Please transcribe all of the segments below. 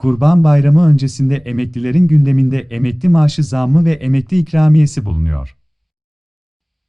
Kurban Bayramı öncesinde emeklilerin gündeminde emekli maaşı zammı ve emekli ikramiyesi bulunuyor.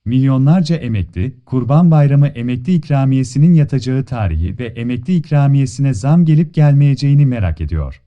Milyonlarca emekli, Kurban Bayramı emekli ikramiyesinin yatacağı tarihi ve emekli ikramiyesine zam gelip gelmeyeceğini merak ediyor.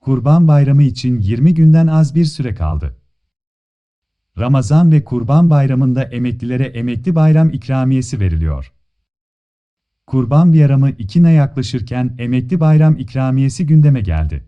Kurban Bayramı için 20 günden az bir süre kaldı. Ramazan ve Kurban Bayramı'nda emeklilere emekli bayram ikramiyesi veriliyor. Kurban Bayramı ikine yaklaşırken emekli bayram ikramiyesi gündeme geldi.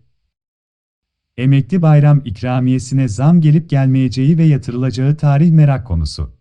Emekli bayram ikramiyesine zam gelip gelmeyeceği ve yatırılacağı tarih merak konusu.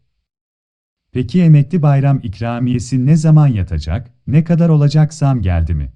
Peki emekli bayram ikramiyesi ne zaman yatacak, ne kadar olacak zam geldi mi?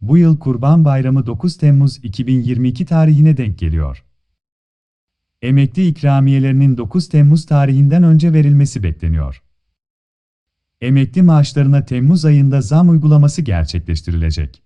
Bu yıl Kurban Bayramı 9 Temmuz 2022 tarihine denk geliyor. Emekli ikramiyelerinin 9 Temmuz tarihinden önce verilmesi bekleniyor. Emekli maaşlarına Temmuz ayında zam uygulaması gerçekleştirilecek.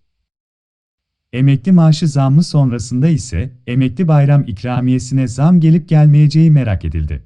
Emekli maaşı zammı sonrasında ise emekli bayram ikramiyesine zam gelip gelmeyeceği merak edildi.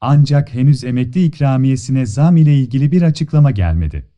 Ancak henüz emekli ikramiyesine zam ile ilgili bir açıklama gelmedi.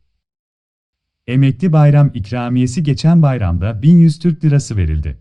Emekli bayram ikramiyesi geçen bayramda 1100 Türk Lirası verildi.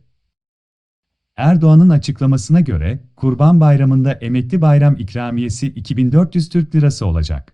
Erdoğan'ın açıklamasına göre, Kurban Bayramı'nda emekli bayram ikramiyesi 2400 Türk Lirası olacak.